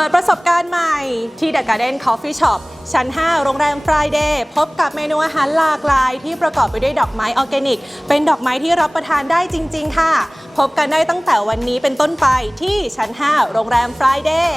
ปิดประสบการณ์ใหม่ที่ The Garden Coffee Shop ชั้น 5 โรงแรม Friday พบกับเมนูอาหารหลากหลาย ที่ประกอบไปด้วยดอกไม้ออร์แกนิก เป็นดอกไม้ที่รับประทานได้จริง ๆ ค่ะ พบกันได้ตั้งแต่วันนี้เป็นต้นไปที่ชั้น 5 โรงแรม Friday